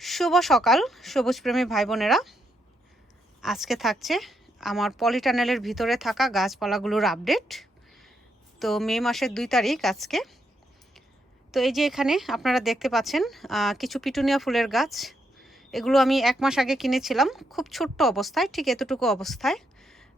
শুভ সকাল সবুজ প্রেমী ভাই বোনেরা আজকে থাকছে আমার পলিটানেলের ভিতরে থাকা গাছপালাগুলোর আপডেট। তো মে মাসের দুই তারিখ আজকে। তো এই যে এখানে আপনারা দেখতে পাচ্ছেন কিছু পিটুনিয়া ফুলের গাছ। এগুলো আমি এক মাস আগে কিনেছিলাম। খুব ছোট্ট অবস্থায়, ঠিক এতটুকু অবস্থায়।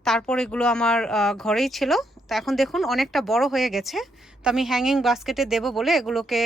তারপর এগুলো আমার ঘরেই ছিল। তো এখন দেখুন অনেকটা বড় হয়ে গেছে। তো আমি হ্যাঙ্গিং বাস্কেটে দেব বলে এগুলোকে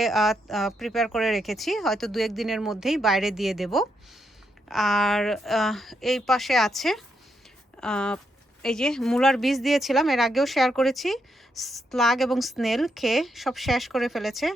প্রিপেয়ার করে রেখেছি। হয়তো দু এক দিনের মধ্যেই বাইরে দিয়ে দেব। আর এই পাশে আছে এই যে মূলার বীজ দিয়েছিলাম, এর আগেও শেয়ার করেছি। স্লাগ এবং স্নেল খেয়ে সব শেষ করে ফেলেছে।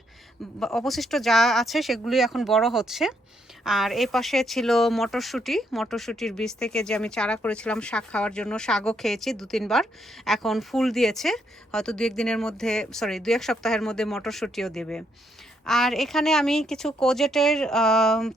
অবশিষ্ট যা আছে সেগুলি এখন বড় হচ্ছে। আর এই পাশে ছিল মটরশুঁটি। মটরশুঁটির বীজ থেকে যে আমি চারা করেছিলাম, শাক খাওয়ার জন্য শাকও খেয়েছি দু, তিনবার। এখন ফুল দিয়েছে। হয়তো দু এক দিনের মধ্যে সরি দু এক সপ্তাহের মধ্যে মটরশুঁটিও দেবে। আর এখানে আমি কিছু কোজেটের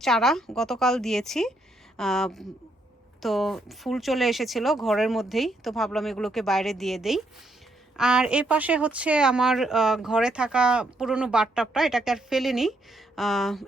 চারা গতকাল দিয়েছি। তো ফুল চলে এসেছিল ঘরের মধ্যেই, তো ভাবলাম এগুলোকে বাইরে দিয়ে দেই। আর এই পাশে হচ্ছে আমার ঘরে থাকা পুরনো বাথটাবটা, এটাকে আর ফেলিনি।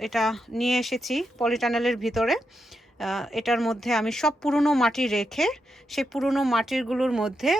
এটা নিয়ে এসেছি পলিটানেলের ভিতরে। এটার মধ্যে আমি সব পুরনো মাটি রেখে, সেই পুরনো মাটিরগুলোর মধ্যে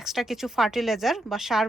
এক্সট্রা কিছু ফার্টিলাইজার বা সার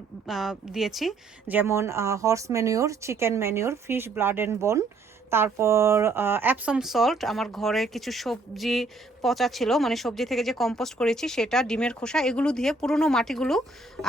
দিয়েছি। যেমন horse manure chicken manure fish blood and bone তারপর অ্যাপসম সল্ট আমার ঘরে কিছু সবজি পচা ছিল মানে সবজি থেকে যে কম্পোস্ট করেছি সেটা, ডিমের খোসা, এগুলো দিয়ে পুরনো মাটিগুলো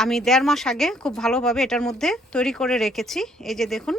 আমি দেড় মাস আগে খুব ভালোভাবে এটার মধ্যে তৈরি করে রেখেছি। এই যে দেখুন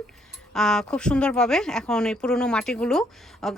খুব সুন্দরভাবে এখন এই পুরনো মাটিগুলো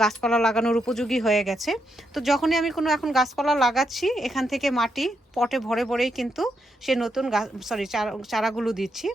গাছপালা লাগানোর উপযোগী হয়ে গেছে। তো যখনই আমি কোনো এখন গাছপালা লাগাচ্ছি, এখান থেকে মাটি পটে ভরে ভরেই কিন্তু সে নতুন গাছ সরি চারা, চারাগুলো দিচ্ছি।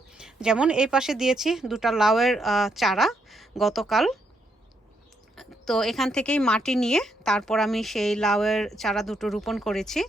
যেমন এই পাশে দিয়েছি দুটা লাউয়ের চারা গতকাল। তো এখান থেকেই মাটি নিয়ে তারপর আমি সেই লাউয়ের চারা দুটো রোপণ করেছি।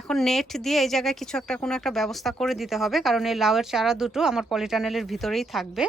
এখন নেট দিয়ে এই জায়গায় কিছু একটা, কোনো একটা ব্যবস্থা করে দিতে হবে, কারণ এই লাউয়ের চারা দুটো আমার পলিটানেলের ভিতরেই থাকবে।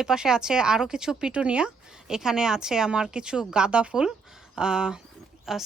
এ পাশে আছে আরও কিছু পিটুনিয়া, এখানে আছে আমার কিছু গাঁদা ফুল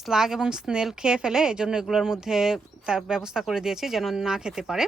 স্লাগ এবং স্নেল খেয়ে ফেলে এই জন্য এগুলোর মধ্যে তার ব্যবস্থা করে দিয়েছি যেন না খেতে পারে।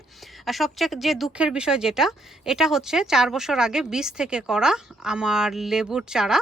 আর সবচেয়ে যে দুঃখের বিষয় যেটা, এটা হচ্ছে চার বছর আগে বীজ থেকে করা আমার লেবুর চারা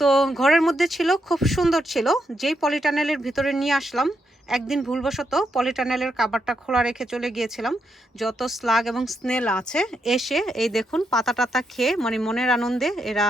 তো ঘরের মধ্যে ছিল, খুব সুন্দর ছিল। যেই পলিটানেলের ভিতরে নিয়ে আসলাম, একদিন ভুলবশত পলিটানেলের কাবারটা খোলা রেখে চলে গিয়েছিলাম। যত স্লাগ এবং স্নেল আছে, এসে এই দেখুন পাতা টাতা খেয়ে মানে মনের আনন্দে এরা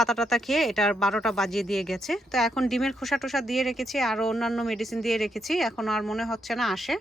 পাতা টাতা খেয়ে এটার বারোটা বাজিয়ে দিয়ে গেছে। তো এখন ডিমের খোসা টোসা দিয়ে রেখেছি, আরও অন্যান্য মেডিসিন দিয়ে রেখেছি। এখন আর মনে হচ্ছে না আসে।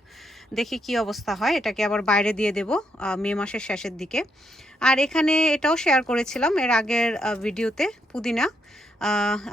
দেখি কি অবস্থা হয়। এটাকে আবার বাইরে দিয়ে দেব মে মাসের শেষের দিকে। আর এখানে এটাও শেয়ার করেছিলাম এর আগের ভিডিওতে পুদিনা।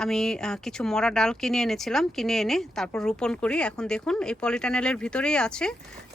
আমি কিছু মরা ডাল কিনে এনেছিলাম, কিনে এনে তারপর রোপণ করি। এখন দেখুন, এই পলিটানেলের ভিতরেই আছে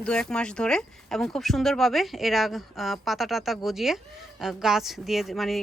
দু এক মাস ধরে এবং খুব সুন্দরভাবে এরা পাতা টাতা গজিয়ে গাছ দিয়ে মানে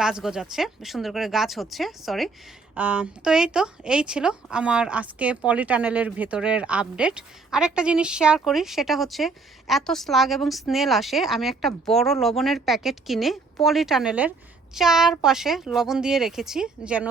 গাছ গজাচ্ছে, সুন্দর করে গাছ হচ্ছে সরি তো এই তো, এই ছিল আমার আজকে পলিটানেলের ভেতরের আপডেট। আর একটা জিনিস শেয়ার করি, সেটা হচ্ছে এত স্লাগ এবং স্নেল আসে, আমি একটা বড় লবণের প্যাকেট কিনে পলিটানেলের চারপাশে লবণ দিয়ে রেখেছি যেন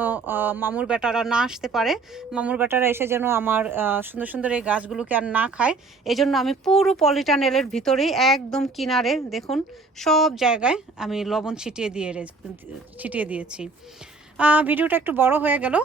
মামুর বেটারা না আসতে পারে। মামুর বেটারা এসে যেন আমার সুন্দর সুন্দর এই গাছগুলোকে আর না খায়। এই জন্য আমি পুরো পলিটানেলের ভিতরেই একদম কিনারে, দেখুন, সব জায়গায় আমি লবণ ছিটিয়ে দিয়ে ছিটিয়ে দিয়েছি। ভিডিওটা একটু বড় হয়ে গেল।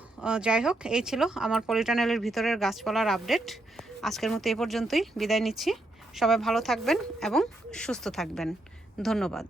যাই হোক, এই ছিল আমার পলিটানেলের ভিতরের গাছপালার আপডেট। আজকের মতো এ পর্যন্তই, বিদায় নিচ্ছি। সবাই ভালো থাকবেন এবং সুস্থ থাকবেন। ধন্যবাদ।